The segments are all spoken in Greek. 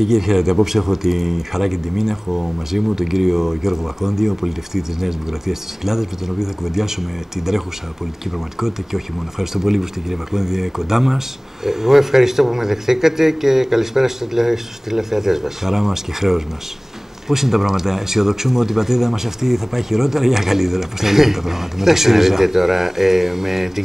Κυρίε και κύριοι, χαίρετε. Απόψε έχω τη χαρά και την τιμή να έχω μαζί μου τον κύριο Γιώργο Βακόνδιο, πολιτευτή της Νέας Δημοκρατίας της Ελλάδας, με τον οποίο θα κουβεντιάσουμε την τρέχουσα πολιτική πραγματικότητα και όχι μόνο. Ευχαριστώ πολύ που είστε, κύριε Βακόνδιο, κοντά μας. Εγώ ευχαριστώ που με δεχθήκατε και καλησπέρα στους τηλεθεατές μας. Χαρά μας και χρέος μας. Πώς είναι τα πράγματα, αισιοδοξούμε ότι η πατρίδα μας αυτή θα πάει χειρότερα ή καλύτερα, πώς θα βλέπετε τα πράγματα. με ξέρετε τώρα, ε, με την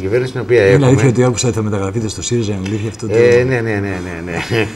κυβέρνηση την οποία έχουμε. Είναι αλήθεια ότι άκουσα ότι θα μεταγραφείτε στο ΣΥΡΙΖΑ, είναι αλήθεια αυτό. Ε, ναι, ναι, ναι, ναι. ναι.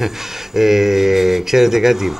ε, ξέρετε κάτι,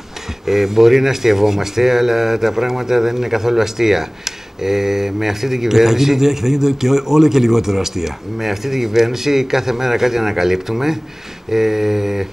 ε, μπορεί να αστειευόμαστε, αλλά τα πράγματα δεν είναι καθόλου αστεία. Ε, με αυτή την κυβέρνηση. Και θα γίνονται, θα γίνονται και όλο και λιγότερο αστεία. Με αυτή την κυβέρνηση κάθε μέρα κάτι ανακαλύπτουμε. Ε,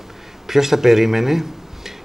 Ποιος θα περίμενε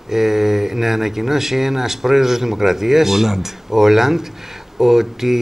ε, να ανακοινώσει ένας πρόεδρος Δημοκρατίας, ο Ολάντ, ότι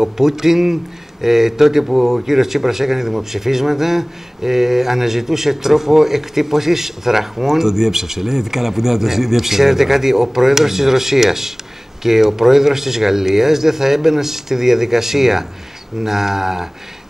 ο Πούτιν ε, τότε που ο κύριος Τσίπρας έκανε δημοψηφίσματα ε, αναζητούσε τρόπο εκτύπωσης δραχμών. Το διέψευσε, λέει, καλά που δεν το ναι, διέψευσε. Ξέρετε κάτι, ο πρόεδρος της Ρωσίας και ο πρόεδρος της Γαλλίας δεν θα έμπαιναν στη διαδικασία να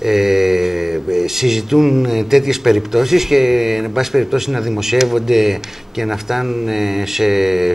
ε, συζητούν τέτοιες περιπτώσεις και εν πάση περιπτώσει να δημοσιεύονται και να φτάνουν σε,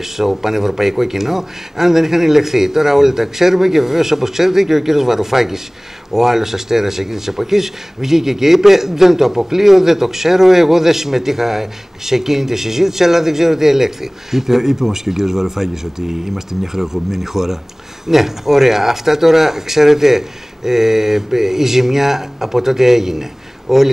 στο πανευρωπαϊκό κοινό αν δεν είχαν ελεγχθεί. Τώρα όλοι τα ξέρουμε και βεβαίως όπως ξέρετε και ο κύριος Βαρουφάκης ο άλλος αστέρας εκείνης της εποχής βγήκε και είπε δεν το αποκλείω, δεν το ξέρω, εγώ δεν συμμετείχα σε εκείνη τη συζήτηση αλλά δεν ξέρω τι ελέγχθη. Είπε, είπε όμως και ο κύριος Βαρουφάκης ότι είμαστε μια χρεοκοπημένη χώρα. Ναι, ωραία. Αυτά τώρα ξέρετε ε, η ζημιά από τότε έγινε. Όλοι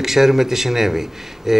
ξέρουμε τι συνέβη. Ε,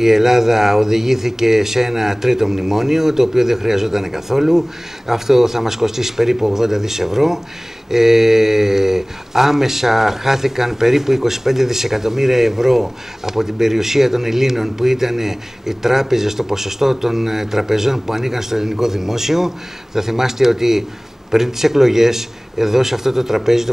η Ελλάδα οδηγήθηκε σε ένα τρίτο μνημόνιο, το οποίο δεν χρειαζόταν καθόλου. Αυτό θα μας κοστίσει περίπου 80 δις ευρώ. Ε, άμεσα χάθηκαν περίπου 25 δισεκατομμύρια ευρώ από την περιουσία των Ελλήνων που ήταν οι τράπεζες στο ποσοστό των ε, τραπεζών που ανήκαν στο ελληνικό δημόσιο. Θα θυμάστε ότι πριν τις εκλογές εδώ σε αυτό το τραπέζι, το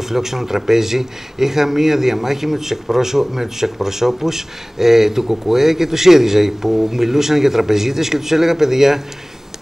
φιλόξενο τραπέζι, είχα μία διαμάχη με τους, εκπρόσω, με τους εκπροσώπους ε, του ΚΚΕ και του ΣΥΡΙΖΑ που μιλούσαν για τραπεζίτες και τους έλεγα παιδιά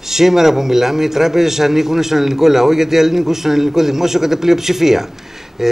σήμερα που μιλάμε οι τράπεζες ανήκουν στον ελληνικό λαό γιατί ανήκουν στον ελληνικό δημόσιο κατά πλειοψηφία. Ε,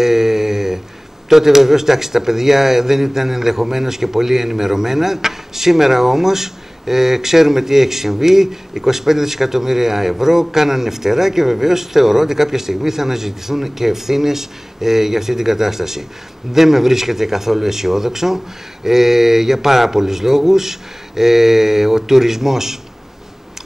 τότε βεβαίως τα παιδιά δεν ήταν ενδεχομένως και πολύ ενημερωμένα. Σήμερα όμως ε, ξέρουμε τι έχει συμβεί, 25 δισεκατομμύρια ευρώ κάνανε φτερά και βεβαίως θεωρώ ότι κάποια στιγμή θα αναζητηθούν και ευθύνες ε, για αυτή την κατάσταση. Δεν με βρίσκεται καθόλου αισιόδοξο ε, για πάρα πολλούς λόγους. Ε, ο τουρισμός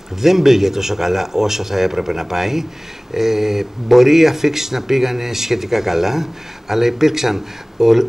δεν πήγε τόσο καλά όσο θα έπρεπε να πάει. Ε, μπορεί οι αφήξεις να πήγανε σχετικά καλά, αλλά υπήρξαν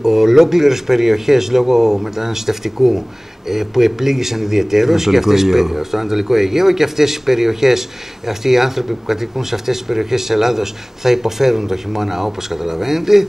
ολόκληρες περιοχές λόγω μεταναστευτικού ε, που επλήγησαν ιδιαίτερως και αυτές, στο Ανατολικό Αιγαίο και αυτές οι περιοχές, αυτοί οι άνθρωποι που κατοικούν σε αυτές τις περιοχές της Ελλάδος θα υποφέρουν το χειμώνα όπως καταλαβαίνετε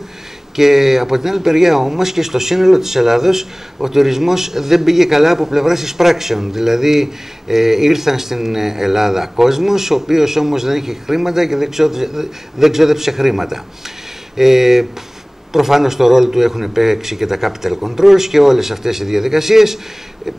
και από την άλλη μεριά όμως και στο σύνολο της Ελλάδος ο τουρισμός δεν πήγε καλά από πλευράς πράξεων. Δηλαδή ε, ήρθαν στην Ελλάδα κόσμος ο οποίος όμως δεν είχε χρήματα και δεν ξόδεψε χρήματα. Ε, Προφανώς το ρόλο του έχουν παίξει και τα capital controls και όλες αυτές οι διαδικασίες.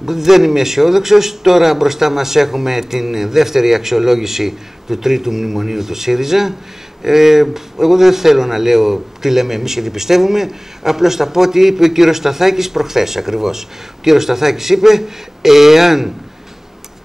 Δεν είμαι αισιόδοξος. Τώρα μπροστά μας έχουμε την δεύτερη αξιολόγηση του τρίτου μνημονίου του ΣΥΡΙΖΑ. Ε, εγώ δεν θέλω να λέω τι λέμε εμείς γιατί πιστεύουμε, απλώς θα πω τι είπε ο κύριος Σταθάκης προχθές ακριβώς. Ο κύριος Σταθάκης είπε, εάν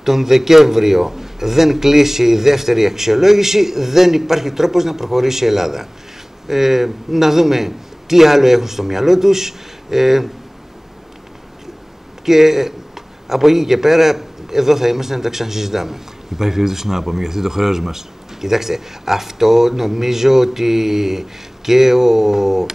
τον Δεκέμβριο δεν κλείσει η δεύτερη αξιολόγηση, δεν υπάρχει τρόπος να προχωρήσει η Ελλάδα. Ε, να δούμε τι άλλο έχουν στο μυαλό τους ε, και από εκεί και πέρα εδώ θα είμαστε να τα ξανασυζητάμε. Υπάρχει περίπτωση να απομειωθεί το χρέος μας. Κοιτάξτε, αυτό νομίζω ότι και ο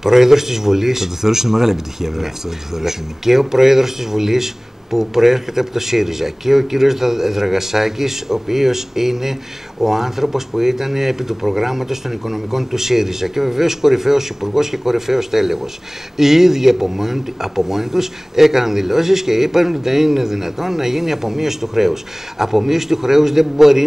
πρόεδρος της Βουλής... Θα το θεωρούσε μεγάλη επιτυχία βέβαια ναι. αυτό. Το και ο πρόεδρος της Βουλής που προέρχεται από το ΣΥΡΙΖΑ και ο κύριος Δραγασάκης, ο οποίος είναι ο άνθρωπος που ήταν επί του προγράμματος των οικονομικών του ΣΥΡΙΖΑ και βεβαίως κορυφαίος υπουργός και κορυφαίος τέλεγος. Οι ίδιοι από μόνοι, από μόνοι τους έκαναν δηλώσεις και είπαν ότι δεν είναι δυνατόν να γίνει απομείωση του χρέους. Απομείωση του χρέους δεν μπορεί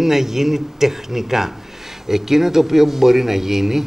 να γίνει τεχνικά. Εκείνο το οποίο μπορεί να γίνει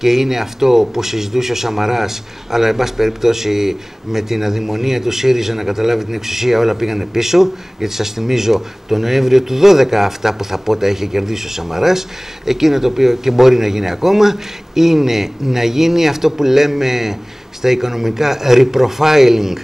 και είναι αυτό που συζητούσε ο Σαμαράς. Αλλά εν πάση περιπτώσει με την αδημονία του ΣΥΡΙΖΑ να καταλάβει την εξουσία όλα πήγανε πίσω. Γιατί σας θυμίζω το Νοέμβριο του 12 αυτά που θα πω τα είχε κερδίσει ο Σαμαράς. Εκείνο το οποίο και μπορεί να γίνει ακόμα είναι να γίνει αυτό που λέμε στα οικονομικά reprofiling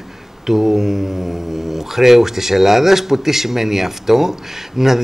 του χρέους της Ελλάδας που τι σημαίνει αυτό; Να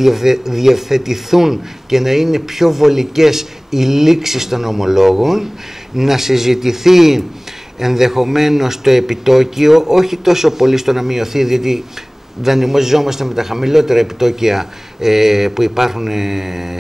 διευθετηθούν και να είναι πιο βολικές οι λήξεις των ομολόγων να συζητηθεί ενδεχομένως το επιτόκιο όχι τόσο πολύ στο να μειωθεί διότι δανειμοζόμαστε με τα χαμηλότερα επιτόκια ε, που υπάρχουν ε,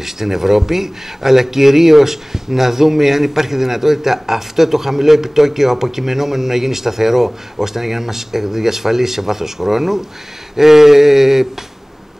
στην Ευρώπη αλλά κυρίως να δούμε αν υπάρχει δυνατότητα αυτό το χαμηλό επιτόκιο αποκειμενόμενο να γίνει σταθερό ώστε να μας διασφαλίσει σε βάθος χρόνου ε,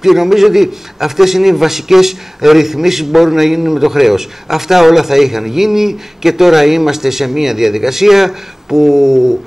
και νομίζω ότι αυτές είναι οι βασικές ρυθμίσεις που μπορούν να γίνουν με το χρέος. Αυτά όλα θα είχαν γίνει και τώρα είμαστε σε μια διαδικασία που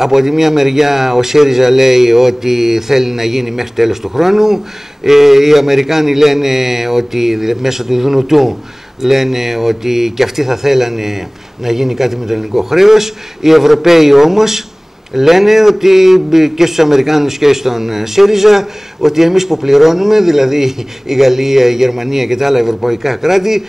από τη μία μεριά ο ΣΥΡΙΖΑ λέει ότι θέλει να γίνει μέχρι τέλος του χρόνου. Ε, οι Αμερικάνοι λένε ότι μέσω του Δουνουτού λένε ότι και αυτοί θα θέλανε να γίνει κάτι με το ελληνικό χρέος. Οι Ευρωπαίοι όμως λένε ότι και στους Αμερικάνους και στον ε, ΣΥΡΙΖΑ ότι εμείς που πληρώνουμε, δηλαδή η Γαλλία, η Γερμανία και τα άλλα ευρωπαϊκά κράτη,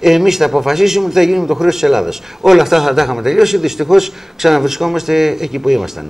εμείς θα αποφασίσουμε τι θα γίνει με το χρέος της Ελλάδας. Όλα αυτά θα τα είχαμε τελειώσει, δυστυχώς ξαναβρισκόμαστε εκεί που ήμασταν.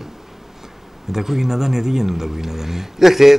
Με τα κόκκινα δάνεια τι γίνεται με τα κόκκινα δάνεια; Κοιτάξτε,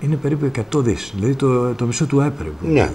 είναι περίπου 100 δις, δηλαδή το, το μισό του έπρεπε. Ναι.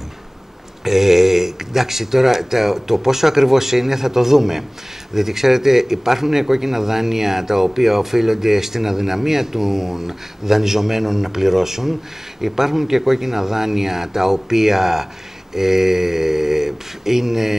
Ε, εντάξει, τώρα το, το πόσο ακριβώς είναι θα το δούμε. Διότι ξέρετε υπάρχουν κόκκινα δάνεια τα οποία οφείλονται στην αδυναμία των δανειζομένων να πληρώσουν. Υπάρχουν και κόκκινα δάνεια τα οποία ε, είναι,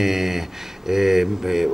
ε,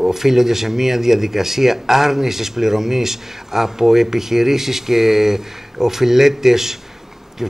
οφείλονται σε μια διαδικασία άρνησης πληρωμής από επιχειρήσεις και οφειλέτες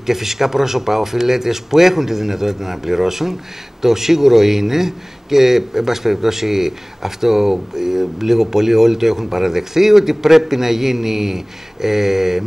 και φυσικά πρόσωπα οφειλέτες που έχουν τη δυνατότητα να πληρώσουν. Το σίγουρο είναι και εν πάση περιπτώσει αυτό ε, λίγο πολύ όλοι το έχουν παραδεχθεί ότι πρέπει να γίνει ε,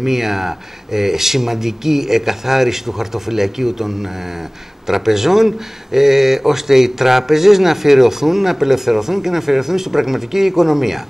μία ε, σημαντική εκαθάριση του χαρτοφυλακίου των τραπεζών ώστε οι τράπεζες να αφιερωθούν, να απελευθερωθούν και να αφιερωθούν στην πραγματική οικονομία.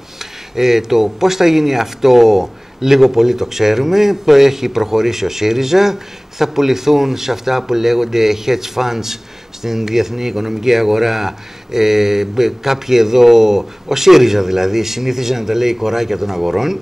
το πώς θα γίνει αυτό λίγο πολύ το ξέρουμε, το έχει προχωρήσει ο ΣΥΡΙΖΑ, θα πουληθούν σε αυτά που λέγονται hedge funds στην διεθνή οικονομική αγορά ε, κάποιοι εδώ, ο ΣΥΡΙΖΑ δηλαδή, συνήθιζε να τα λέει κοράκια των αγορών.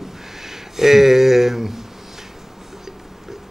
Ε,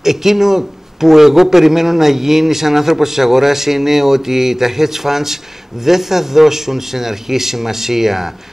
εκείνο που εγώ περιμένω να γίνει σαν άνθρωπος της αγοράς είναι ότι τα hedge funds δεν θα δώσουν στην αρχή σημασία ε,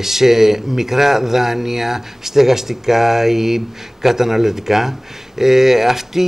σε μικρά δάνεια, στεγαστικά ή καταναλωτικά. Ε, αυτοί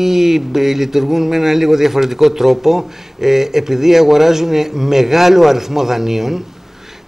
λειτουργούν με ένα λίγο διαφορετικό τρόπο ε, επειδή αγοράζουν μεγάλο αριθμό δανείων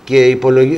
και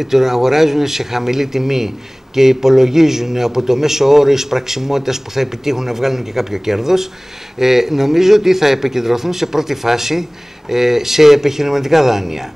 τον αγοράζουν σε χαμηλή τιμή και υπολογίζουν από το μέσο όρο εισπραξιμότητας που θα επιτύχουν να βγάλουν και κάποιο κέρδος, ε, νομίζω ότι θα επικεντρωθούν σε πρώτη φάση ε, σε επιχειρηματικά δάνεια.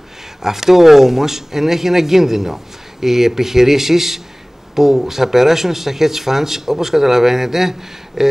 Αυτό όμως ενέχει ένα κίνδυνο. Οι επιχειρήσεις που θα περάσουν στα hedge funds, όπως καταλαβαίνετε, ε,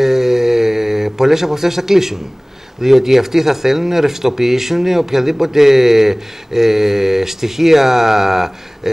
πολλές από αυτές θα κλείσουν. Διότι αυτοί θα θέλουν να ρευστοποιήσουν οποιαδήποτε ε, στοιχεία ε,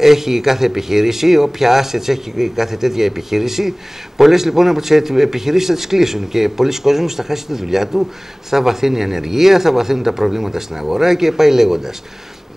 έχει κάθε επιχείρηση, όποια assets έχει κάθε τέτοια επιχείρηση. Πολλές λοιπόν από τις επιχειρήσεις θα τις κλείσουν και πολλοί κόσμοι θα χάσει τη δουλειά του, θα βαθύνει η ανεργία, θα βαθύνουν τα προβλήματα στην αγορά και πάει λέγοντας.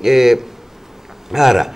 Ε, άρα,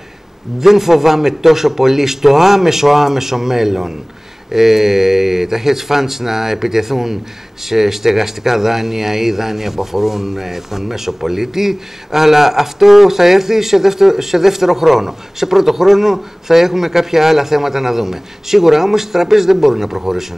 δεν φοβάμαι τόσο πολύ στο άμεσο άμεσο μέλλον ε, τα hedge funds να επιτεθούν σε στεγαστικά δάνεια ή δάνεια που αφορούν ε, τον μέσο πολίτη, αλλά αυτό θα έρθει σε δεύτερο, σε δεύτερο χρόνο. Σε πρώτο χρόνο θα έχουμε κάποια άλλα θέματα να δούμε. Σίγουρα όμως οι τραπέζες δεν μπορούν να προχωρήσουν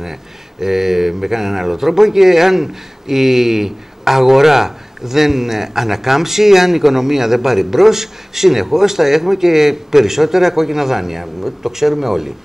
ε, με κανέναν άλλο τρόπο και αν η αγορά δεν ε, ανακάμψει, αν η οικονομία δεν πάρει μπρος, συνεχώς θα έχουμε και περισσότερα κόκκινα δάνεια. Το ξέρουμε όλοι.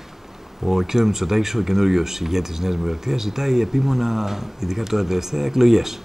Ο κ. Μητσοτάκης, ο καινούριο ηγέτης τη Νέας Δημοκρατίας, ζητάει επίμονα, ειδικά τώρα τελευταία, εκλογές.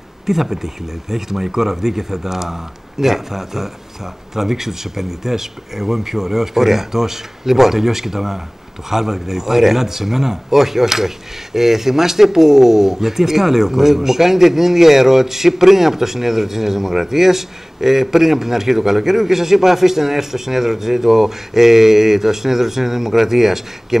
Τι θα πετύχει, δηλαδή, θα έχει το μαγικό ραβδί και θα τα. Ναι. Θα, θα, θα, θα τραβήξει τους επενδυτές; Εγώ είμαι πιο ωραίος, πιο δυνατός. Λοιπόν, θα τελειώσει και τα το Χάρβαρντ και τα λοιπά. Μιλάτε σε μένα; Όχι, όχι, όχι. Ε, θυμάστε που. Γιατί αυτά λέει ο κόσμος; Μου κάνετε την ίδια ερώτηση πριν από το συνέδριο της Νέας Δημοκρατίας, ε, πριν από την αρχή του καλοκαιριού και σας είπα αφήστε να έρθει το συνέδριο, το, ε, το συνέδριο της Νέας Δημοκρατίας και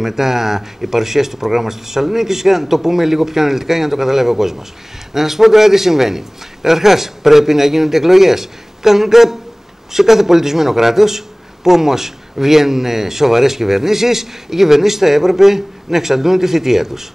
μετά η παρουσίαση του προγράμματος στη Θεσσαλονίκης και να το πούμε λίγο πιο αναλυτικά για να το καταλάβει ο κόσμος. Να σας πω τώρα τι συμβαίνει. Καταρχάς, πρέπει να γίνονται εκλογές. Κανονικά σε κάθε πολιτισμένο κράτος, που όμως βγαίνουν σοβαρές κυβερνήσεις, οι κυβερνήσεις θα έπρεπε να εξαντλούν τη θητεία τους.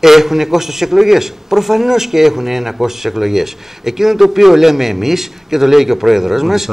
Έχουν κόστος εκλογές; Προφανώς και έχουν ένα κόστος εκλογές. Εκείνο το οποίο λέμε εμείς και το λέει και ο πρόεδρος μας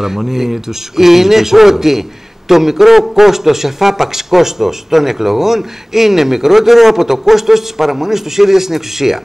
είναι ότι το μικρό κόστος, εφάπαξ κόστος των εκλογών είναι μικρότερο από το κόστος της παραμονής τους ΣΥΡΙΖΑ στην εξουσία.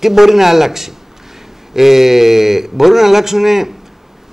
Τι μπορεί να αλλάξει; Ε, μπορούν να αλλάξουν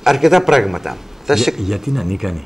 αρκετά πράγματα. Για, Γιατί να ανίκανοι;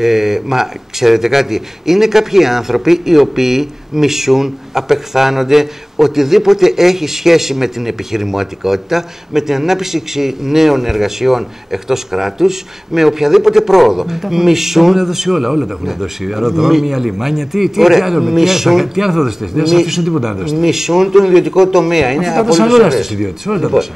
Ε, μα ξέρετε κάτι, είναι κάποιοι άνθρωποι οι οποίοι μισούν, απεχθάνονται, οτιδήποτε έχει σχέση με την επιχειρηματικότητα, με την ανάπτυξη νέων εργασιών εκτός κράτους, με οποιαδήποτε πρόοδο. Τα μισούν... Τα έχουν δώσει όλα, όλα τα έχουν ναι. δώσει. Αεροδρόμια, Μι... λιμάνια, τι, τι, Ωραία, τι άλλο, μισούν... τι άλλο θα δώσετε, δεν θα αφήσουν τίποτα να δώσετε. Μισούν τον ιδιωτικό τομέα. Είναι τα δώσαν όλα στους ιδιώτες, όλα τα λοιπόν, δώσαν.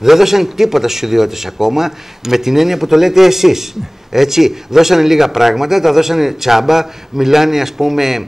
Δεν δώσαν τίποτα στους ιδιώτες ακόμα, με την έννοια που το λέτε εσείς. Ναι. Έτσι, δώσανε λίγα πράγματα, τα δώσανε τσάμπα, μιλάνε ας πούμε,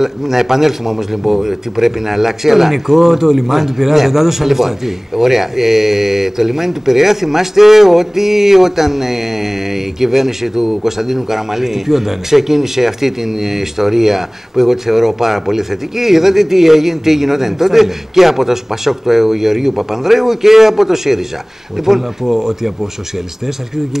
να επανέλθουμε όμως λοιπόν τι πρέπει να αλλάξει. Το αλλά... ελληνικό, το λιμάνι ναι, του Πειραιά, ναι, δεν τα δώσανε λοιπόν, Ωραία, ε, το λιμάνι του Πειραιά θυμάστε ότι όταν ε, η κυβέρνηση του Κωνσταντίνου Καραμαλή ξεκίνησε αυτή την ιστορία που εγώ τη θεωρώ πάρα πολύ θετική, είδατε τι, έγινε, τι γινόταν τότε και από το Πασόκ του Γεωργίου Παπανδρέου και από το ΣΥΡΙΖΑ. Λοιπόν, να πω ότι από σοσιαλιστές αρχίζουν και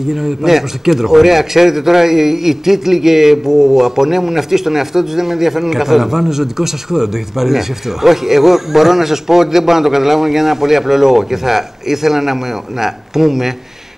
γίνονται ναι, προς το κέντρο. Ωραία, ξέρετε τώρα οι, οι τίτλοι και που απονέμουν αυτοί στον εαυτό τους δεν με ενδιαφέρουν καθόλου. Καταλαβαίνω ζωτικό σας χώρο, το έχετε πάρει ναι. αυτό. Όχι, εγώ μπορώ να σας πω ότι δεν μπορώ να το καταλάβω για ένα πολύ απλό λόγο. Και θα ήθελα να, να πούμε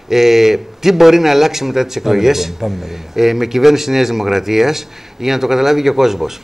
ε, τι μπορεί να αλλάξει μετά τις εκλογές λοιπόν, ε, με κυβέρνηση Νέας Δημοκρατίας για να το καταλάβει και ο κόσμος.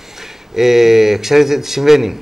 Ε, ξέρετε τι συμβαίνει.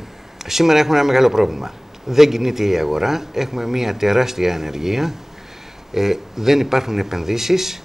Σήμερα έχουμε ένα μεγάλο πρόβλημα. Δεν κινείται η αγορά, έχουμε μια τεράστια ανεργία, ε, δεν υπάρχουν επενδύσεις,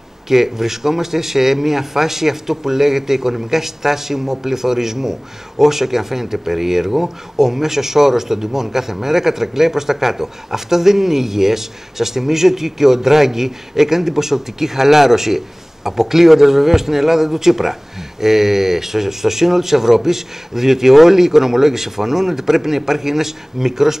και βρισκόμαστε σε μια φάση αυτό που λέγεται οικονομικά στάσιμο πληθωρισμού. Όσο και αν φαίνεται περίεργο, ο μέσος όρος των τιμών κάθε μέρα κατρεκλάει προς τα κάτω. Αυτό δεν είναι υγιές. Σας θυμίζω ότι και ο Ντράγκη έκανε την ποσοτική χαλάρωση αποκλείοντας βεβαίως την Ελλάδα του Τσίπρα ε, στο, στο σύνολο της Ευρώπης, διότι όλοι οι οικονομολόγοι συμφωνούν ότι πρέπει να υπάρχει ένας μικρός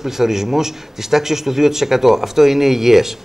πληθωρισμός της τάξης του 2%. Αυτό είναι υγιές.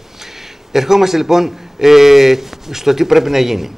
Ερχόμαστε λοιπόν ε, στο τι πρέπει να γίνει.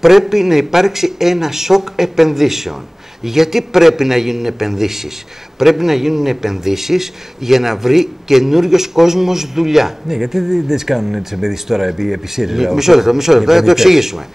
Πρέπει να υπάρξει ένα σοκ επενδύσεων. Γιατί πρέπει να γίνουν επενδύσεις; Πρέπει να γίνουν επενδύσεις για να βρει καινούριος κόσμος δουλειά. Ναι, γιατί δεν κάνουν τις επενδύσεις τώρα επί, επί ΣΥΡΙΖΑ. Μισό λεπτό, μισό λεπτό, θα το εξηγήσουμε.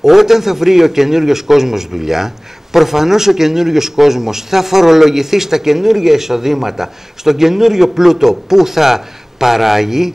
Όταν θα βρει ο καινούριος κόσμος δουλειά, προφανώς ο καινούριος κόσμος θα φορολογηθεί στα καινούργια εισοδήματα, στον καινούριο πλούτο που θα παράγει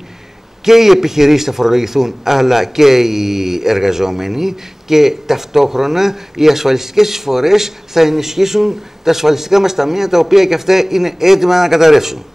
και οι επιχειρήσεις θα φορολογηθούν αλλά και οι εργαζόμενοι και ταυτόχρονα οι ασφαλιστικές εισφορές θα ενισχύσουν τα ασφαλιστικά μας ταμεία τα οποία και αυτά είναι έτοιμα να καταρρεύσουν.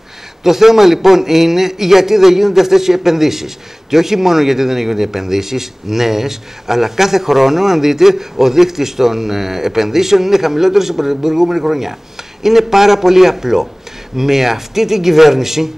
Το θέμα λοιπόν είναι γιατί δεν γίνονται αυτές οι επενδύσεις. Και όχι μόνο γιατί δεν γίνονται επενδύσεις νέες, αλλά κάθε χρόνο, αν δείτε, ο δείκτης των ε, επενδύσεων είναι χαμηλότερος από την προηγούμενη χρονιά. Είναι πάρα πολύ απλό. Με αυτή την κυβέρνηση,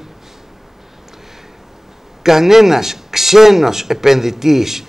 κανένας ξένος επενδυτής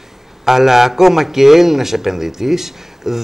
αλλά ακόμα και Έλληνας επενδυτής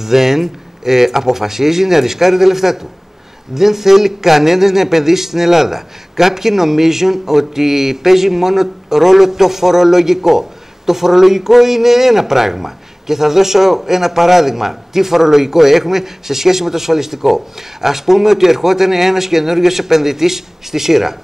δεν ε, αποφασίζει να ρισκάρει τα λεφτά του. Δεν θέλει κανένας να επενδύσει στην Ελλάδα. Κάποιοι νομίζουν ότι παίζει μόνο ρόλο το φορολογικό. Το φορολογικό είναι ένα πράγμα. Και θα δώσω ένα παράδειγμα. Τι φορολογικό έχουμε σε σχέση με το ασφαλιστικό. Ας πούμε ότι ερχόταν ένας καινούριος επενδυτής στη ΣΥΡΑ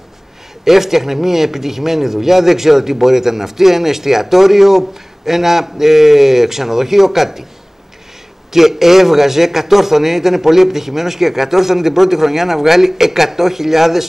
έφτιαχνε μια επιτυχημένη δουλειά, δεν ξέρω τι μπορείτε να αυτή, ένα εστιατόριο, ένα ε, ξενοδοχείο, κάτι. Και έβγαζε, κατόρθωνε, ήταν πολύ επιτυχημένος και κατόρθωνε την πρώτη χρονιά να βγάλει 100.000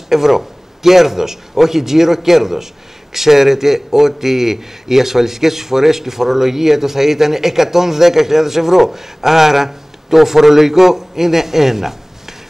ευρώ. Κέρδος, όχι τζίρο, κέρδος. Ξέρετε ότι οι ασφαλιστικές εισφορές και η φορολογία του θα ήταν 110.000 ευρώ. Άρα το φορολογικό είναι ένα.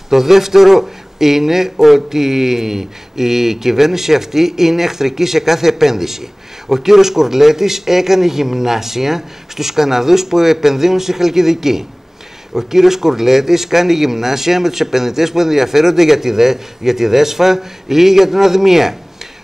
Το δεύτερο είναι ότι η κυβέρνηση αυτή είναι εχθρική σε κάθε επένδυση. Ο κύριος Κουρλέτης έκανε γυμνάσια στους Καναδούς που επενδύουν στη Χαλκιδική. Ο κύριος Κουρλέτης κάνει γυμνάσια με τους επενδυτές που ενδιαφέρονται για τη, για τη ΔΕΣΦΑ ή για την ΑΔΜΙΑ.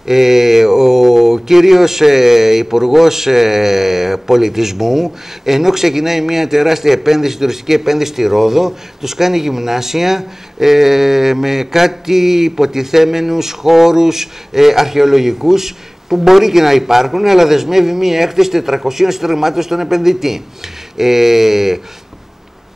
Ε, ο κύριος ε, Υπουργός ε, Πολιτισμού ενώ ξεκινάει μια τεράστια επένδυση, τουριστική επένδυση στη Ρόδο τους κάνει γυμνάσια ε, με κάτι υποτιθέμενους χώρους ε, αρχαιολογικούς που μπορεί και να υπάρχουν αλλά δεσμεύει μια έκθεση 400 στριμμάτων στον επενδυτή.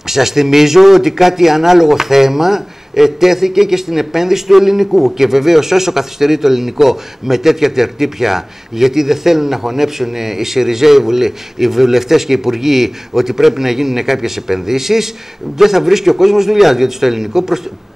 Σας θυμίζω ότι κάτι ανάλογο θέμα ε, τέθηκε και στην επένδυση του ελληνικού. Και βεβαίως, όσο καθυστερεί το ελληνικό με τέτοια τερτύπια, γιατί δεν θέλουν να χωνέψουν ε, οι Σιριζέοι, οι βουλευτές και οι υπουργοί ότι πρέπει να γίνουν κάποιες επενδύσεις, δεν θα βρίσκει ο κόσμος δουλειά. Διότι στο ελληνικό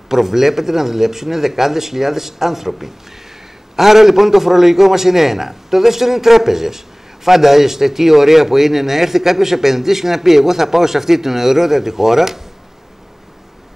προβλέπεται να δουλέψουν δεκάδες χιλιάδες άνθρωποι. Άρα λοιπόν το φορολογικό μας είναι ένα. Το δεύτερο είναι οι τράπεζες. Φαντάζεστε τι ωραία που είναι να έρθει κάποιος επενδυτής και να πει: Εγώ θα πάω σε αυτή την τη χώρα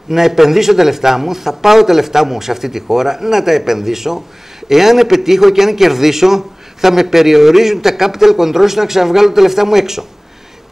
να επενδύσω τα λεφτά μου, θα πάω τα λεφτά μου σε αυτή τη χώρα, να τα επενδύσω. Εάν επιτύχω και αν κερδίσω, θα με περιορίζουν τα capital controls να ξαναβγάλω τα λεφτά μου έξω.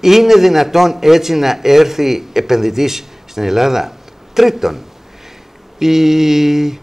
Είναι δυνατόν έτσι να έρθει επενδυτής στην Ελλάδα; Τρίτον, η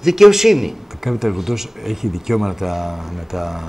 δικαιοσύνη. Τα capital controls έχει δικαίωμα να τα, να τα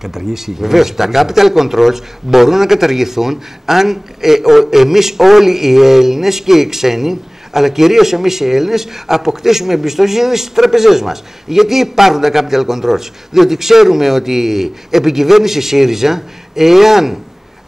καταργήσει. Βεβαίως, τα capital controls μπορούν να καταργηθούν αν ε, εμείς όλοι οι Έλληνες και οι ξένοι αλλά κυρίως εμείς οι Έλληνες αποκτήσουμε εμπιστοσύνη στις τραπεζές μας. Γιατί υπάρχουν τα capital controls; Διότι ξέρουμε ότι επί κυβέρνηση ΣΥΡΙΖΑ, εάν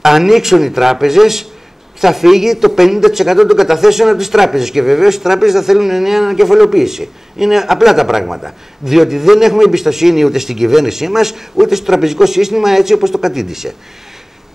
ανοίξουν οι τράπεζες, θα φύγει το 50% των καταθέσεων από τις τράπεζες. Και βεβαίως οι τράπεζες θα θέλουν νέα ανακεφαλαιοποίηση. Είναι απλά τα πράγματα. Διότι δεν έχουμε εμπιστοσύνη ούτε στην κυβέρνησή μας, ούτε στο τραπεζικό σύστημα έτσι όπως το κατήντησε.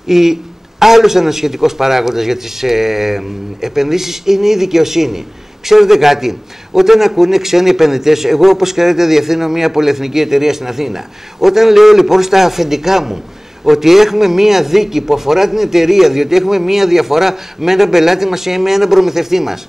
Η Άλλος ανασχετικός παράγοντας για τις ε, επενδύσεις είναι η δικαιοσύνη. Ξέρετε κάτι, όταν ακούνε ξένοι επενδυτές, εγώ όπως ξέρετε διευθύνω μια πολυεθνική εταιρεία στην Αθήνα. Όταν λέω λοιπόν στα αφεντικά μου ότι έχουμε μία δίκη που αφορά την εταιρεία, διότι έχουμε μία διαφορά με έναν πελάτη μας ή με έναν προμηθευτή μας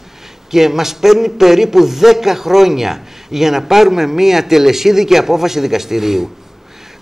και μας παίρνει περίπου 10 χρόνια για να πάρουμε μία τελεσίδικη απόφαση δικαστηρίου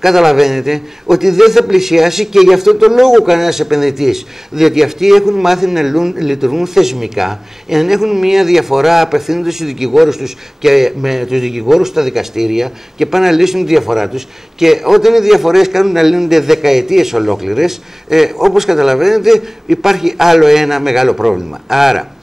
καταλαβαίνετε ότι δεν θα πλησιάσει και γι' αυτό το λόγο κανένας επενδυτής. Διότι αυτοί έχουν μάθει να λειτουργούν θεσμικά. Εάν έχουν μία διαφορά, απευθύνονται στου δικηγόρους τους και με τους δικηγόρους στα δικαστήρια και πάνε να λύσουν τη διαφορά τους. Και όταν οι διαφορές κάνουν να λύνονται δεκαετίες ολόκληρες, ε, όπως καταλαβαίνετε, υπάρχει άλλο ένα μεγάλο πρόβλημα. Άρα,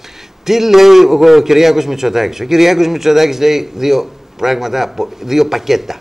τι λέει ο Κυριάκος Μητσοτάκης; Ο Κυριάκος Μητσοτάκης λέει δύο πράγματα, δύο πακέτα.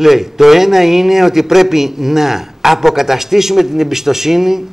Λέει, το ένα είναι ότι πρέπει να αποκαταστήσουμε την εμπιστοσύνη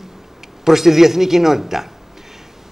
προς τη διεθνή κοινότητα.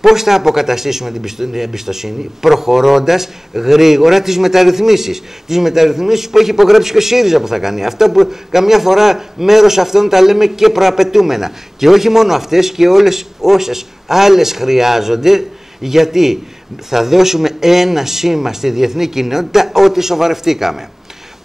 Πώς θα αποκαταστήσουμε την εμπιστοσύνη, προχωρώντας γρήγορα τις μεταρρυθμίσεις. Τις μεταρρυθμίσεις που έχει υπογράψει και ο ΣΥΡΙΖΑ που θα κάνει. Αυτά που καμιά φορά μέρος αυτών τα λέμε και προαπαιτούμενα. Και όχι μόνο αυτές και όλες όσες άλλες χρειάζονται, γιατί θα δώσουμε ένα σήμα στη διεθνή κοινότητα ότι σοβαρευτήκαμε.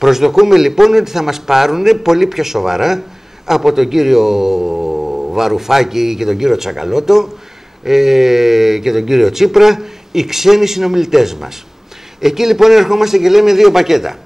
Προσδοκούμε λοιπόν ότι θα μας πάρουν πολύ πιο σοβαρά από τον κύριο Βαρουφάκη και τον κύριο Τσακαλώτο ε, και τον κύριο Τσίπρα οι ξένοι συνομιλητές μας. Εκεί λοιπόν ερχόμαστε και λέμε δύο πακέτα.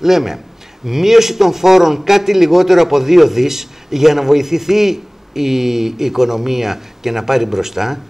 Λέμε μείωση των φόρων κάτι λιγότερο από δύο δις για να βοηθηθεί η οικονομία και να πάρει μπροστά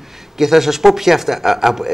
και θα σας πω ποια,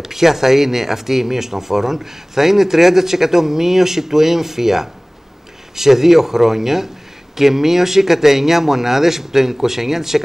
ποια θα είναι αυτή η μείωση των φόρων. Θα είναι 30% μείωση του έμφυα σε δύο χρόνια και μείωση κατά 9 μονάδες από το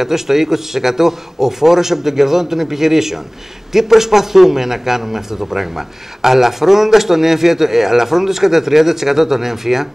29% στο 20% ο φόρος από τον κερδών των επιχειρήσεων. Τι προσπαθούμε να κάνουμε αυτό το πράγμα; Αλαφρώνοντας, τον έμφυα, ε, αλαφρώνοντας κατά 30% τον έμφυα,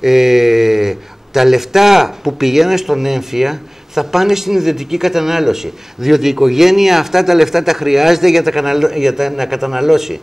ε, τα λεφτά που πηγαίνουν στον έμφυα θα πάνε στην ιδιωτική κατανάλωση. Διότι η οικογένεια αυτά τα λεφτά τα χρειάζεται για, τα, για τα... να καταναλώσει.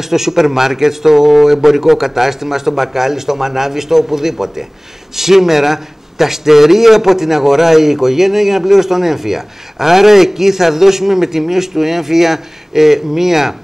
Στο σούπερ μάρκετ, στο εμπορικό κατάστημα, στο μπακάλι, στο μανάβι, στο οπουδήποτε. Σήμερα τα στερεί από την αγορά η οικογένεια για να πληρώσει τον έμφυα. Άρα εκεί θα δώσουμε με τη μείωση του έμφυα ε, μία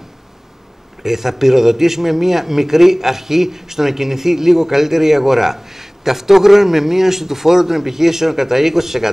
ε, θα πυροδοτήσουμε μία μικρή αρχή στο να κινηθεί λίγο καλύτερη η αγορά. Ταυτόχρονα με μείωση του φόρου των επιχειρήσεων κατά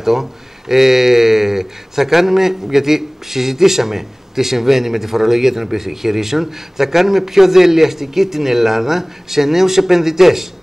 20% ε, θα κάνουμε, γιατί συζητήσαμε τι συμβαίνει με τη φορολογία των επιχειρήσεων, θα κάνουμε πιο δελειαστική την Ελλάδα σε νέους επενδυτές.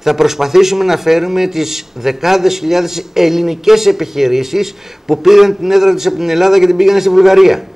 Θα προσπαθήσουμε να φέρουμε τις δεκάδες χιλιάδες ελληνικές επιχειρήσεις που πήραν την έδρα της από την Ελλάδα και την πήγαν στη Βουλγαρία.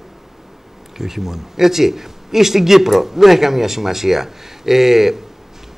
Και όχι μόνο. Έτσι. Ή στην Κύπρο. Δεν έχει καμία σημασία. Ε,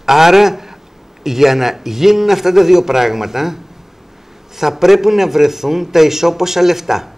άρα για να γίνουν αυτά τα δύο πράγματα θα πρέπει να βρεθούν τα ισόποσα λεφτά.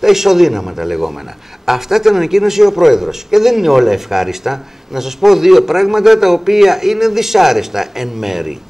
Τα ισοδύναμα τα λεγόμενα. Αυτά τα ανακοίνωσε ο πρόεδρος. Και δεν είναι όλα ευχάριστα. Να σας πω δύο πράγματα τα οποία είναι δυσάρεστα εν μέρη.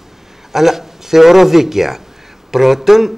Αλλά θεωρώ δίκαια. Πρώτον,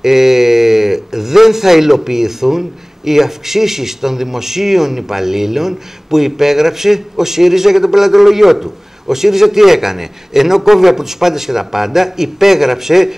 ε, δεν θα υλοποιηθούν οι αυξήσεις των δημοσίων υπαλλήλων που υπέγραψε ο ΣΥΡΙΖΑ για το πελατολογιό του. Ο ΣΥΡΙΖΑ τι έκανε, ενώ κόβει από τους πάντες και τα πάντα, υπέγραψε,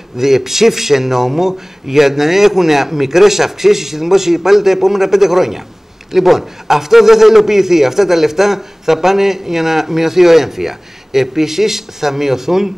ψήφισε νόμο για να έχουν μικρές αυξήσεις οι δημόσιοι υπάλληλοι τα επόμενα πέντε χρόνια. Λοιπόν, αυτό δεν θα υλοποιηθεί. Αυτά τα λεφτά θα πάνε για να μειωθεί ο έμφυα. Επίσης θα μειωθούν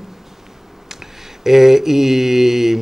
ε, οι,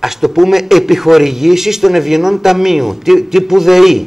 ας το πούμε, επιχορηγήσεις των ευγενών ταμείου, τύπου ΔΕΗ.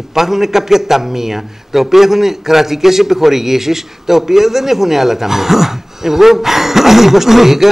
Υπάρχουν κάποια ταμεία τα οποία έχουν κρατικές επιχορηγήσεις, τα οποία δεν έχουν άλλα ταμεία. Εγώ ανήκω στο ΙΚΑ,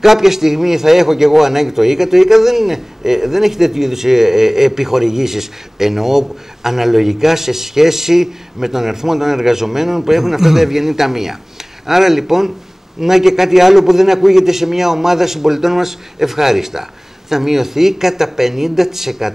κάποια στιγμή θα έχω κι εγώ ανάγκη το ΙΚΑ. Το ΙΚΑ δεν, ε, δεν έχει τέτοιου είδους ε, ε, επιχορηγήσεις, εννοώ αναλογικά σε σχέση με τον αριθμό των εργαζομένων που έχουν αυτά τα ευγενή ταμεία. Άρα λοιπόν, να και κάτι άλλο που δεν ακούγεται σε μια ομάδα συμπολιτών μας ευχάριστα. Θα μειωθεί κατά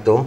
50%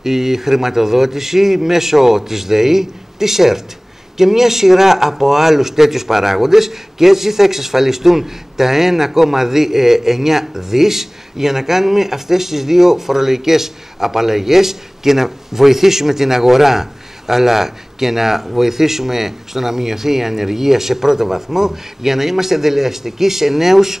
η χρηματοδότηση μέσω της ΔΕΗ της ΕΡΤ και μια σειρά από άλλους τέτοιους παράγοντες και έτσι θα εξασφαλιστούν τα 1,9 δις για να κάνουμε αυτές τις δύο φορολογικές απαλλαγές και να βοηθήσουμε την αγορά αλλά και να βοηθήσουμε στο να μειωθεί η ανεργία σε πρώτο βαθμό για να είμαστε δελεαστικοί σε νέους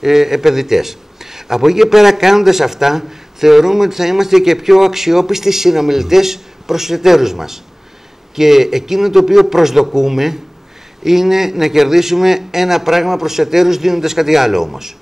ε, επενδυτές. Από εκεί πέρα κάνοντας αυτά θεωρούμε ότι θα είμαστε και πιο αξιόπιστοι συνομιλητές προς τους εταίρους μας. Και εκείνο το οποίο προσδοκούμε είναι να κερδίσουμε ένα πράγμα προς τους εταίρους δίνοντας κάτι άλλο όμως.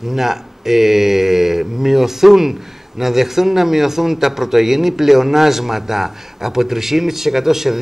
Να ε, μειωθούν να δεχθούν να μειωθούν τα πρωτογενή πλεονάσματα από 3,5% σε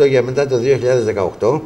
2% για μετά το 2018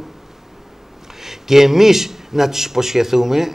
και εμείς να τους υποσχεθούμε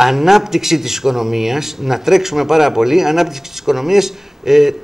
ανάπτυξη της οικονομίας, να τρέξουμε πάρα πολύ, ανάπτυξη της οικονομίας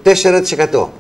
4%.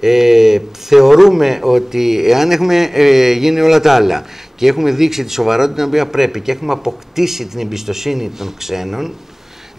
Ε, ε, θεωρούμε ότι εάν έχουμε ε, γίνει όλα τα άλλα και έχουμε δείξει τη σοβαρότητα την οποία πρέπει και έχουμε αποκτήσει την εμπιστοσύνη των ξένων,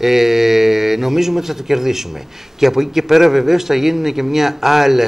ε, νομίζουμε ότι θα το κερδίσουμε. Και από εκεί και πέρα βεβαίως θα γίνει και μια άλλη,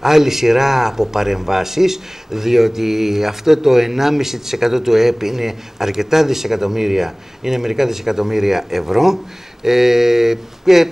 άλλη σειρά από παρεμβάσεις, διότι αυτό το 1,5% του ΕΠ είναι αρκετά δισεκατομμύρια, είναι μερικά δισεκατομμύρια ευρώ. Ε, και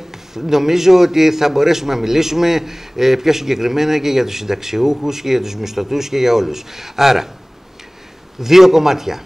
νομίζω ότι θα μπορέσουμε να μιλήσουμε ε, πιο συγκεκριμένα και για τους συνταξιούχους και για τους μισθωτούς και για όλους. Άρα, δύο κομμάτια.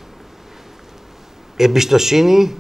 Εμπιστοσύνη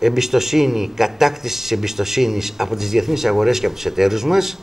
εμπιστοσύνη, κατάκτηση της εμπιστοσύνης από τις διεθνείς αγορές και από τους εταίρους μας,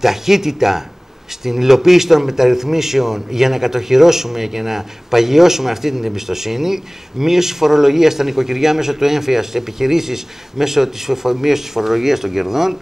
ταχύτητα στην υλοποίηση των μεταρρυθμίσεων για να κατοχυρώσουμε και να παγιώσουμε αυτή την εμπιστοσύνη, μείωση φορολογίας στα νοικοκυριά μέσω του έμφυα στις επιχειρήσεις μέσω της μείωσης της φορολογίας των κερδών,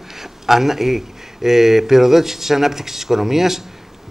ε, πυροδότηση της ανάπτυξης της οικονομίας,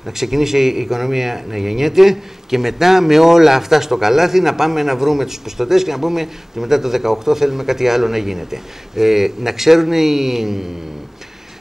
να ξεκινήσει η οικονομία να γεννιέται και μετά με όλα αυτά στο καλάθι να πάμε να βρούμε τους πιστωτές και να πούμε ότι μετά το 18 θέλουμε κάτι άλλο να γίνεται. Ε, να ξέρουν οι,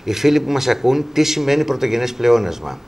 οι φίλοι που μας ακούν τι σημαίνει πρωτογενές πλεόνασμα.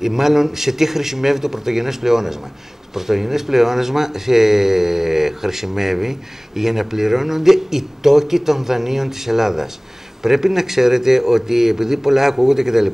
Ή μάλλον σε τι χρησιμεύει το πρωτογενές πλεόνασμα. Το πρωτογενές πλεόνασμα ε, χρησιμεύει για να πληρώνονται οι τόκοι των δανείων της Ελλάδας. Πρέπει να ξέρετε ότι επειδή πολλά ακούγονται κτλ.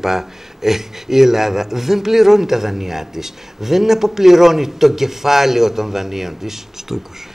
Ε, η Ελλάδα δεν πληρώνει τα δανειά της. Δεν αποπληρώνει το κεφάλαιο των δανείων της. Στόκους.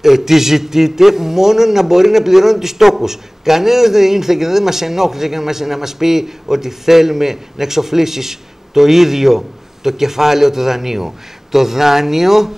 Ε, τη ζητείτε μόνο να μπορεί να πληρώνει τους τόκους. Κανένας δεν ήρθε και δεν μας ενόχλησε και να μας, να μας πει ότι θέλουμε να εξοφλήσεις το ίδιο το κεφάλαιο του δανείου. Το δάνειο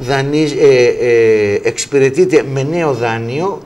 δανείς, ε, ε, εξυπηρετείται με νέο δάνειο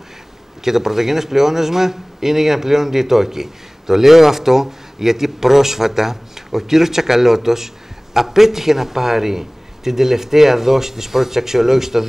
και το πρωτογενές πλεόνασμα είναι για να πληρώνονται οι τόκοι. Το λέω αυτό γιατί πρόσφατα ο κύριος Τσακαλώτος απέτυχε να πάρει την τελευταία δόση της πρώτης αξιολόγησης το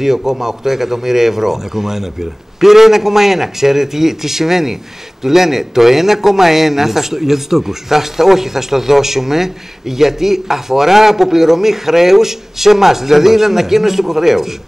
2,8 εκατομμύρια ευρώ. 1,1 πήρε. Πήρε 1,1. Ξέρετε τι, τι συμβαίνει; Του λένε το 1,1 θα... Στο, για τους τόκους. Θα, όχι, θα στο δώσουμε γιατί αφορά αποπληρωμή χρέους σε εμάς. Δηλαδή είναι ναι, ανακοίνωση ναι, του χρέους.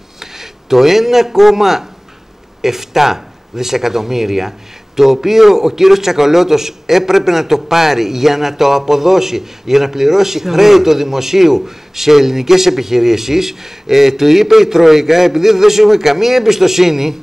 Το 1,7 δισεκατομμύρια το οποίο ο κύριος Τσακαλώτος έπρεπε να το πάρει για να το αποδώσει, για να πληρώσει χρέη του δημοσίου σε ελληνικές επιχειρήσεις, ε, του είπε η Τρόικα, επειδή δεν έχουμε καμία εμπιστοσύνη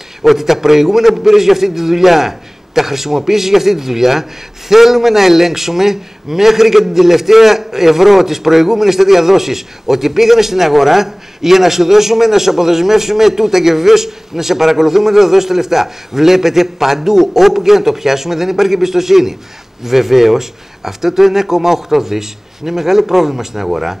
ότι τα προηγούμενα που πήρες για αυτή τη δουλειά τα χρησιμοποιήσεις για αυτή τη δουλειά. Θέλουμε να ελέγξουμε μέχρι και την τελευταία ευρώ της προηγούμενης τέτοια δόσης ότι πήγανε στην αγορά για να σου δώσουμε, να σου αποδεσμεύσουμε τούτα και βεβαίως να σε παρακολουθούμε να δώσεις τα λεφτά. Βλέπετε παντού, όπου και να το πιάσουμε, δεν υπάρχει εμπιστοσύνη. Βεβαίως, αυτό το 1,8 δις είναι μεγάλο πρόβλημα στην αγορά,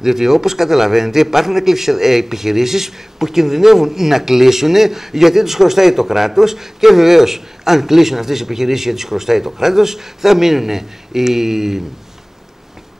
διότι όπως καταλαβαίνετε υπάρχουν ε, επιχειρήσεις που κινδυνεύουν να κλείσουν γιατί τους χρωστάει το κράτος και βεβαίως αν κλείσουν αυτές οι επιχειρήσεις γιατί τους χρωστάει το κράτος θα μείνουν οι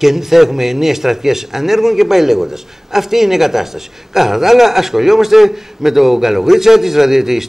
και θα έχουμε νέες στρατιές ανέργων και πάει λέγοντας. Αυτή είναι η κατάσταση. Κατά τα άλλα, ασχολιόμαστε με το καλογρίτσα, τις δηλαδή,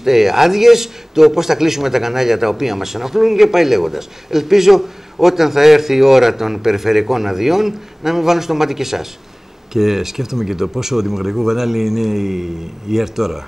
άδειες, το πώς θα κλείσουμε τα κανάλια τα οποία μας ενοχλούν και πάει λέγοντας. Ελπίζω όταν θα έρθει η ώρα των περιφερειακών αδειών να μην βάλουν στο μάτι και εσάς. Και σκέφτομαι και το πόσο δημοκρατικό κανάλι είναι η, η ΕΡΤ τώρα.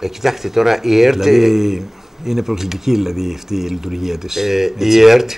Ε, κοιτάξτε τώρα, η ΕΡΤ. Δηλαδή, είναι προκλητική δηλαδή αυτή η λειτουργία της. Ε, η ΕΡΤ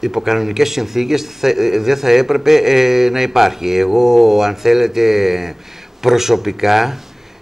υπό κανονικές συνθήκες ε, δεν θα έπρεπε ε, να υπάρχει. Εγώ, αν θέλετε, προσωπικά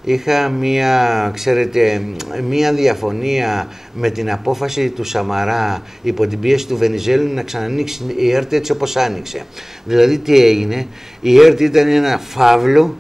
είχα μία, ξέρετε, μία διαφωνία με την απόφαση του Σαμαρά υπό την πίεση του Βενιζέλου να ξανανοίξει η ΕΡΤ έτσι όπως άνοιξε. Δηλαδή τι έγινε, η ΕΡΤ ήταν ένα φαύλο,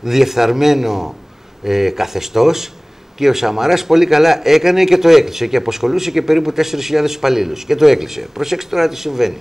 διεφθαρμένο ε, καθεστώς και ο Σαμαράς πολύ καλά έκανε και το έκλεισε και αποσχολούσε και περίπου 4.000 υπαλλήλους και το έκλεισε. Προσέξτε τώρα τι συμβαίνει.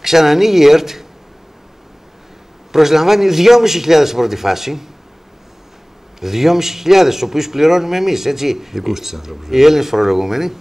Ξανανοίγει η ΕΡΤ, προσλαμβάνει 2.500 πρώτη φάση, 2.500 του οποίου πληρώνουμε εμείς, έτσι. Δικούς τη άνθρωπου. Οι Έλληνες φορολογούμενοι.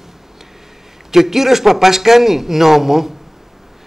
Και ο κύριος Παπάς κάνει νόμο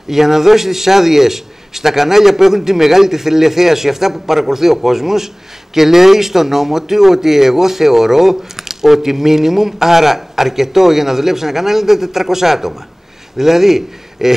για να δώσει τις άδειες στα κανάλια που έχουν τη μεγάλη τη τηλεθέαση, αυτά που παρακολουθεί ο κόσμος, και λέει στον νόμο του ότι εγώ θεωρώ ότι μίνιμουμ, άρα αρκετό για να δουλέψει ένα κανάλι είναι 400 άτομα. Δηλαδή, ε,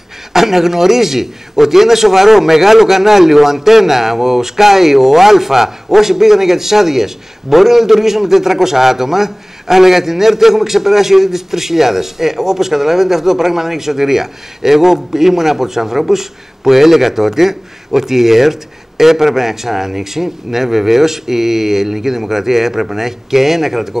αναγνωρίζει ότι ένα σοβαρό μεγάλο κανάλι, ο Αντένα, ο Sky, ο Αλφα, όσοι πήγαν για τις άδειες, μπορεί να λειτουργήσουν με 400 άτομα, αλλά για την ΕΡΤ έχουμε ξεπεράσει ήδη τις 3.000. Ε, όπως καταλαβαίνετε αυτό το πράγμα δεν έχει σωτηρία. Εγώ ήμουν από τους ανθρώπους που έλεγα τότε ότι η ΕΡΤ έπρεπε να ξανανοίξει. Ναι, βεβαίως η ελληνική δημοκρατία έπρεπε να έχει και ένα κρατικό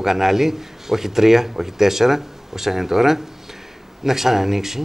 κανάλι, όχι τρία, όχι τέσσερα, όσα είναι τώρα, να ξανανοίξει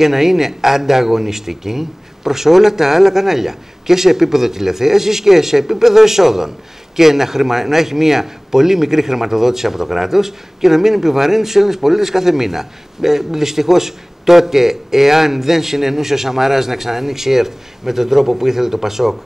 και να είναι ανταγωνιστική προς όλα τα άλλα κανάλια. Και σε επίπεδο τηλεθέασης και σε επίπεδο εσόδων. Και να, χρημα... να έχει μια πολύ μικρή χρηματοδότηση από το κράτος και να μην επιβαρύνει τους Έλληνες πολίτες κάθε μήνα. Ε, δυστυχώς τότε, εάν δεν συνενούσε ο Σαμαράς να ξανανοίξει η ΕΡΤ με τον τρόπο που ήθελε το Πασόκ,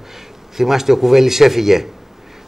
θυμάστε ο Κουβέλης έφυγε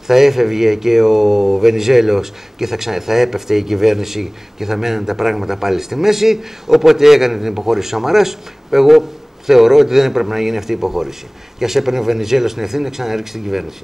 θα έφευγε και ο Βενιζέλος και θα, ξα... θα έπεφτε η κυβέρνηση και θα μένουν τα πράγματα πάλι στη μέση. Οπότε έκανε την υποχώρηση ο Σαμαράς. Εγώ θεωρώ ότι δεν έπρεπε να γίνει αυτή η υποχώρηση. Και ας έπαιρνε ο Βενιζέλος την ευθύνη να ξαναρίξει την κυβέρνηση.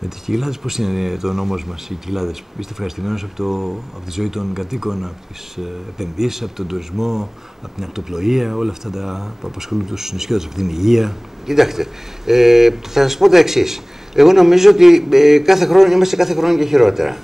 Με τις κοιλάδες, πώς είναι το νόμος μας, οι κοιλάδες, είστε ευχαριστημένοι από, από τη ζωή των κατοίκων, από τις ε, επενδύσεις, από τον τουρισμό, από την ακτοπλοεία, όλα αυτά τα που απασχολούν τους νησιώτες, από την υγεία; Κοιτάξτε, ε, θα σας πω τα εξής. Εγώ νομίζω ότι ε, κάθε χρόνο είμαστε κάθε χρόνο και χειρότερα.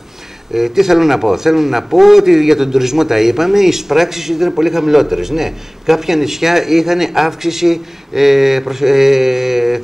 Ε, τι θέλω να πω; Θέλω να πω ότι για τον τουρισμό τα είπαμε, οι πράξει ήταν πολύ χαμηλότερες. Ναι, κάποια νησιά είχαν αύξηση ε, προς, ε,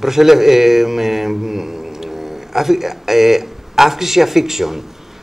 προσελε, ε, αύξηση αφήξεων.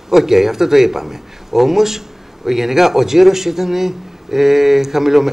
OK, okay, αυτό το είπαμε. Όμως, γενικά ο τζίρος ήταν χαμηλό,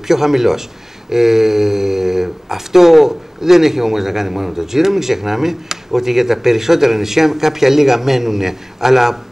πιο χαμηλός. Ε, αυτό δεν έχει όμως να κάνει μόνο με το τζίρο. Μην ξεχνάμε ότι για τα περισσότερα νησιά κάποια λίγα μένουν, αλλά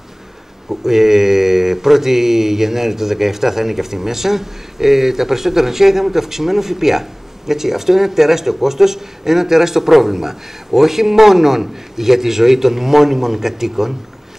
ε, 1η Γενάρη του 2017 θα είναι και αυτή μέσα. Ε, τα περισσότερα νησιά είχαμε το αυξημένο ΦΠΑ. Έτσι, αυτό είναι ένα τεράστιο κόστος, ένα τεράστιο πρόβλημα. Όχι μόνο για τη ζωή των μόνιμων κατοίκων,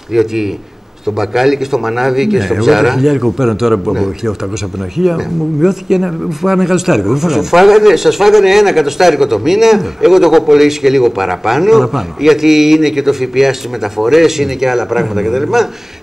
διότι στο μπακάλι και στο μανάβι και ναι, στο ψάρα. Εγώ το χιλιάρικο που παίρνω τώρα από ναι. 1800 από 1000 ναι. μου μειώθηκε ένα, μου φάγανε εκατοστάρικο. Σα φάγανε, σας φάγανε ένα εκατοστάρικο το μήνα. Ναι. Εγώ το έχω απολύσει και λίγο παραπάνω, παραπάνω. Γιατί είναι και το ΦΠΑ στις μεταφορές, είναι και άλλα πράγματα ναι. κτλ.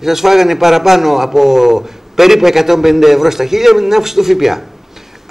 Σας φάγανε παραπάνω από περίπου 150 ευρώ στα χίλια με την αύξηση του ΦΠΑ.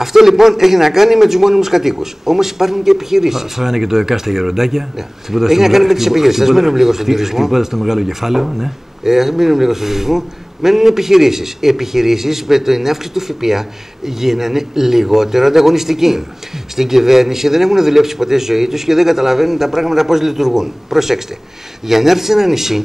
Αυτό λοιπόν έχει να κάνει με τους μόνιμους κατοίκους. Όμως υπάρχουν και επιχειρήσεις. Φάγανε και το ΕΚΑ στα γεροντάκια. Ναι. Έχει να κάνει με τις επιχειρήσεις. Α μείνουμε λίγο στον τουρισμό. Τίποτα στο μεγάλο κεφάλαιο. Ναι. Ε, Α μείνουμε λίγο στον τουρισμό. Μένουν επιχειρήσεις. Οι επιχειρήσεις με την αύξηση του ΦΠΑ γίνανε λιγότερο ανταγωνιστικοί. Στην κυβέρνηση δεν έχουν δουλέψει ποτέ στη ζωή τους και δεν καταλαβαίνουν τα πράγματα πώς λειτουργούν. Προσέξτε. Για να έρθει σε ένα νησί,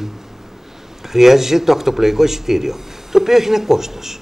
χρειάζεσαι το ακτοπλοϊκό εισιτήριο. το οποίο έχει ένα κόστος.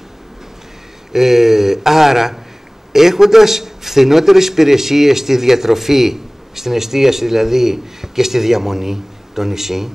Ε, άρα, έχοντας φθηνότερες υπηρεσίες στη διατροφή, στην εστίαση δηλαδή και στη διαμονή το νησί,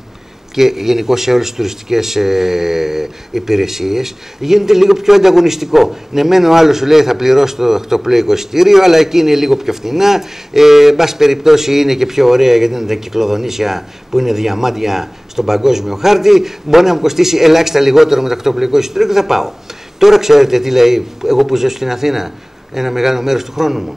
και γενικώ σε όλες τις τουριστικές ε, υπηρεσίες, γίνεται λίγο πιο ανταγωνιστικό. Ναι, μεν ο άλλος σου λέει θα πληρώσει το ακτοπλοϊκό εισιτήριο, αλλά εκεί είναι λίγο πιο φθηνά. Ε, εν πάση περιπτώσει είναι και πιο ωραία γιατί είναι τα κυκλοδονήσια που είναι διαμάντια στον παγκόσμιο χάρτη. Μπορεί να μου κοστίσει ελάχιστα λιγότερο με το ακτοπλοϊκό εισιτήριο και θα πάω. Τώρα ξέρετε τι λέει, εγώ που ζω στην Αθήνα, ένα μεγάλο μέρος του χρόνου μου.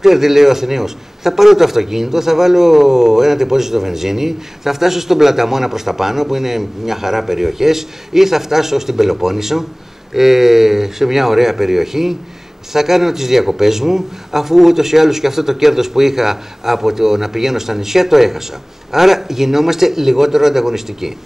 Ξέρετε τι λέει ο Αθηναίος. Θα πάρω το αυτοκίνητο, θα βάλω ένα τεπόζιτο βενζίνη, θα φτάσω στον Πλαταμόνα προς τα πάνω που είναι μια χαρά περιοχές, ή θα φτάσω στην Πελοπόννησο, ε, σε μια ωραία περιοχή. Θα κάνω τις διακοπές μου, αφού ούτως ή άλλως και αυτό το κέρδος που είχα από το να πηγαίνω στα νησιά το έχασα. Άρα γινόμαστε λιγότερο ανταγωνιστικοί.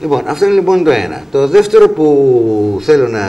Λοιπόν, αυτό είναι λοιπόν το ένα. Το δεύτερο που θέλω να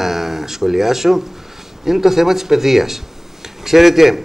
σχολιάσω είναι το θέμα της παιδείας. Ξέρετε,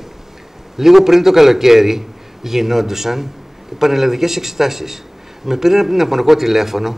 Λίγο πριν το καλοκαίρι γινόντουσαν οι πανελλαδικές εξετάσεις. Με πήραν από την απονοκό τηλέφωνο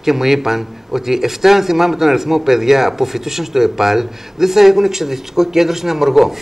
και μου είπαν ότι 7 αν θυμάμαι τον αριθμό παιδιά που φοιτούσαν στο ΕΠΑΛ δεν θα έχουν εξεταστικό κέντρο στην Αμοργό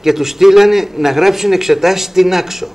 και τους στείλανε να γράψουν εξετάσεις στην Άξο.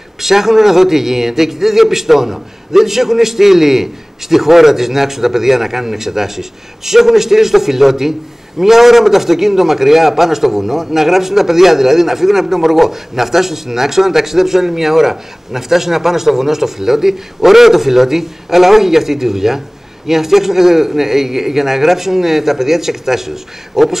Ψάχνω να δω τι γίνεται και δεν διαπιστώνω. Δεν τους έχουν στείλει στη χώρα της Νάξο τα παιδιά να κάνουν εξετάσεις. Τους έχουν στείλει στο φιλότι μια ώρα με το αυτοκίνητο μακριά πάνω στο βουνό, να γράψουν τα παιδιά δηλαδή, να φύγουν από τον μοργό, να φτάσουν στην άξονα, να ταξιδέψουν άλλη μια ώρα, να φτάσουν πάνω στο βουνό στο φιλότι. Ωραίο το φιλότι, αλλά όχι για αυτή τη δουλειά. Για να, φτιάξουν, ε, ναι, ε, για να γράψουν ε, τα παιδιά της εκτάσεις του. Όπως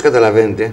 καταλαβαίνετε,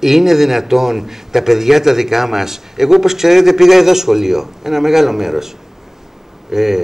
είναι δυνατόν τα παιδιά τα δικά μας. Εγώ, όπως ξέρετε, πήγα εδώ σχολείο, ένα μεγάλο μέρος. Ε,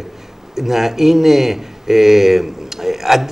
να είναι ε,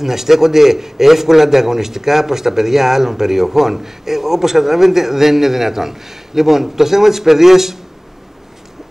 να στέκονται εύκολα ανταγωνιστικά προς τα παιδιά άλλων περιοχών. Ε, όπως καταλαβαίνετε δεν είναι δυνατόν. Λοιπόν, το θέμα της παιδείας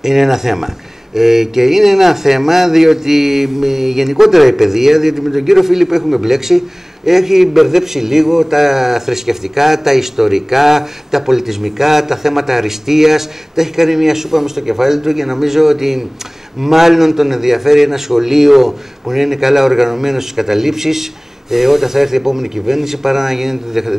είναι ένα θέμα. Ε, και είναι ένα θέμα διότι γενικότερα η παιδεία, διότι με τον κύριο Φίλη που έχουμε μπλέξει, έχει μπερδέψει λίγο τα θρησκευτικά, τα ιστορικά, τα πολιτισμικά, τα θέματα αριστείας, τα έχει κάνει μια σούπα μες στο κεφάλι του και νομίζω ότι Μάλλον τον ενδιαφέρει ένα σχολείο που να είναι καλά οργανωμένο στις καταλήψεις ε, όταν θα έρθει η επόμενη κυβέρνηση παρά να γίνεται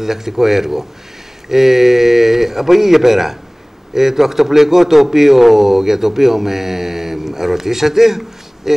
διδακτικό έργο. Ε, από εκεί και πέρα, ε, το ακτοπλοϊκό το οποίο, για το οποίο με ρωτήσατε, ε,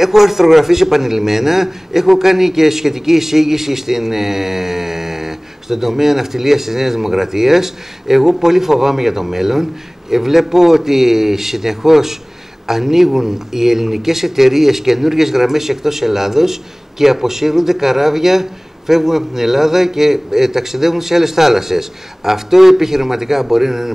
έχω αρθρογραφήσει επανειλημμένα, έχω κάνει και σχετική εισήγηση στην, ε, στον τομέα ναυτιλίας της Νέας Δημοκρατίας. Εγώ πολύ φοβάμαι για το μέλλον. Ε, βλέπω ότι συνεχώς ανοίγουν οι ελληνικές εταιρείες καινούργιες γραμμές εκτός Ελλάδος και αποσύρονται καράβια φεύγουν από την Ελλάδα και ε, ταξιδεύουν σε άλλες θάλασσες. Αυτό επιχειρηματικά μπορεί να είναι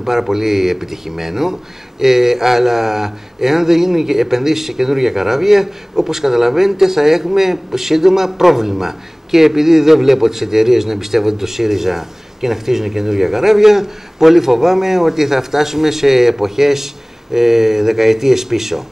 πάρα πολύ επιτυχημένο, ε, αλλά εάν δεν γίνουν επενδύσεις σε καινούργια καράβια, όπως καταλαβαίνετε θα έχουμε σύντομα πρόβλημα. Και επειδή δεν βλέπω τις εταιρείες να εμπιστεύονται το ΣΥΡΙΖΑ και να χτίζουν καινούργια καράβια, πολύ φοβάμαι ότι θα φτάσουμε σε εποχές ε, δεκαετίες πίσω.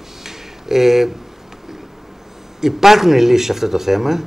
Ε, υπάρχουν λύσεις σε αυτό το θέμα,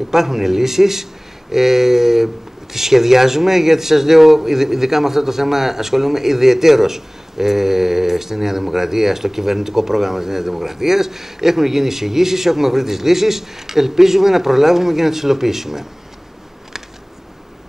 υπάρχουν λύσεις, ε, τις σχεδιάζουμε γιατί σας λέω ειδικά με αυτό το θέμα ασχολούμαι ιδιαιτέρως ε, στη Νέα Δημοκρατία, στο κυβερνητικό πρόγραμμα της Νέας Δημοκρατίας. Έχουν γίνει εισηγήσεις, έχουμε βρει τις λύσεις, ελπίζουμε να προλάβουμε και να τις υλοποιήσουμε.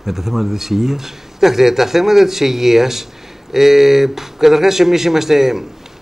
Με τα θέματα της υγείας; Κοιτάξτε, τα θέματα της υγείας, ε, καταρχάς εμείς είμαστε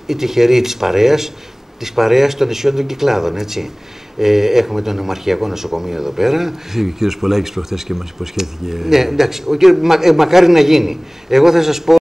η τυχερή της παρέας, της παρέας των νησιών των Κυκλάδων, έτσι. Ε, έχουμε το νομαρχιακό νοσοκομείο εδώ πέρα. Ο κύριος Πολάκης προχθές και μας υποσχέθηκε... Ναι, εντάξει, ο κύριος, μα, ε, μακάρι να γίνει. Εγώ θα σας πω